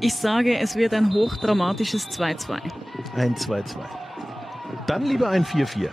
Ich sage, es wird ein hochdramatisches 2-2. Ein 2-2. Dann lieber ein 4-4.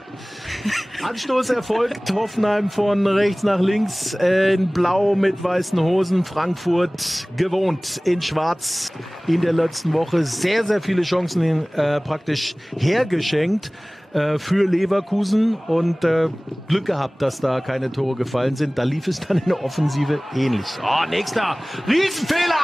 Anstoß erfolgt Hoffenheim von rechts nach links in blau mit weißen Hosen. Frankfurt gewohnt in schwarz in der letzten Woche. Sehr, sehr viele Chancen äh, praktisch hergeschenkt äh, für Leverkusen und äh, Glück gehabt, dass da keine Tore gefallen sind. Da lief es dann in der Offensive ähnlich. Oh, nächster Riesenfehler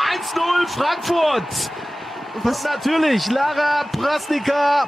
1-0 Frankfurt. Was natürlich Lara Prasnika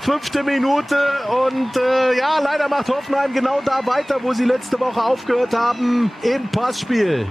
Fünfte Minute und äh, ja, leider macht Hoffenheim genau da weiter, wo sie letzte Woche aufgehört haben im Passspiel.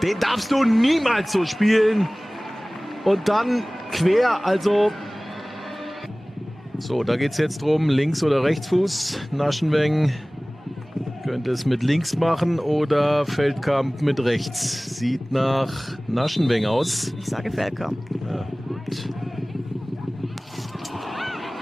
Den darfst du niemals so spielen. Und dann quer, also so, da geht es jetzt drum, links oder Rechtsfuß. Naschenweng könnte es mit links machen oder Feldkamp mit rechts. Sieht nach Naschenweng aus. Ich sage Feldkamp. Ja, gut.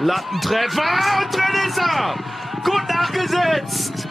Lattentreffer und drin ist er! Gut nachgesetzt!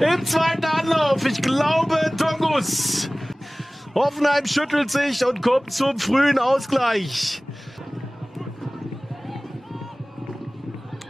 Im zweiten Anlauf, ich glaube, Tongus. Hoffenheim schüttelt sich und kommt zum frühen Ausgleich.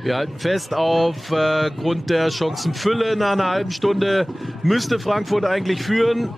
Wir halten fest, aufgrund äh, der Chancenfülle nach einer halben Stunde müsste Frankfurt eigentlich führen.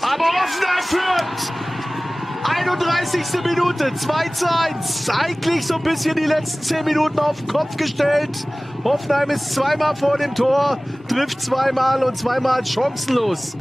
Aber Hoffenheim führt! 31. Minute, 2 zu 1. Eigentlich so ein bisschen die letzten 10 Minuten auf den Kopf gestellt. Hoffenheim ist zweimal vor dem Tor, trifft zweimal und zweimal chancenlos.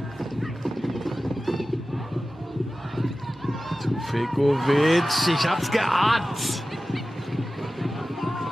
Fekovic, ich hab's geahnt.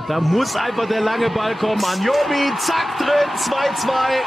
Da muss einfach der lange Ball kommen. Anjomi, zack drin, 2-2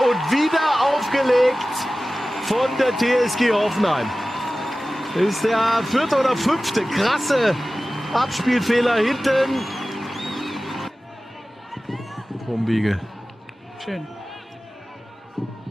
und wieder aufgelegt von der TSG Hoffenheim. Ist der vierte oder fünfte krasse Abspielfehler hinten. Rumbiege. Schön.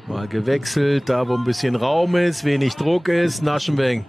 Mal gewechselt, da wo ein bisschen Raum ist, wenig Druck ist. Naschenweng.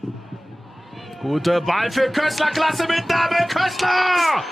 Guter Ball für Köstler, klasse Mitnahme, Köstler!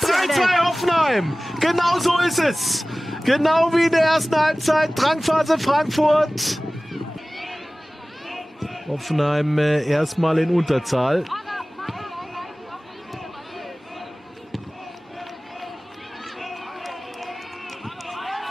3-2 Hoffenheim. Genau so ist es. Genau wie in der ersten Halbzeit. Drangphase Frankfurt. Hoffenheim äh, erstmal in Unterzahl.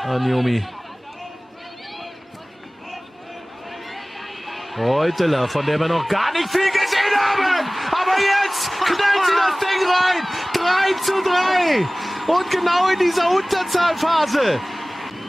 Anjomi. Reuteler, von der wir noch gar nicht viel gesehen haben. Aber jetzt knallt sie das Ding rein. 3 zu 3. Und genau in dieser Unterzahlphase.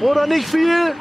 Oder nicht viel.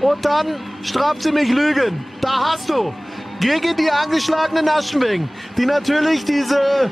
Und dann straft sie mich Lügen. Da hast du gegen die angeschlagenen Aschenwing, die natürlich diese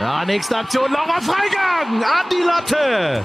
Ja, nächste Aktion, Laura Freigang an die Latte.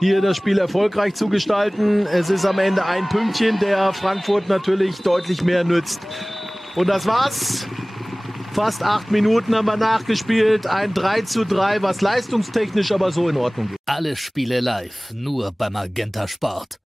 Hier das Spiel erfolgreich zu gestalten. Es ist am Ende ein Pünktchen, der Frankfurt natürlich deutlich mehr nützt. Und das war's. Fast acht Minuten haben wir nachgespielt. Ein 3 zu 3, was leistungstechnisch aber so in Ordnung geht. Alle Spiele live, nur beim Magenta Sport.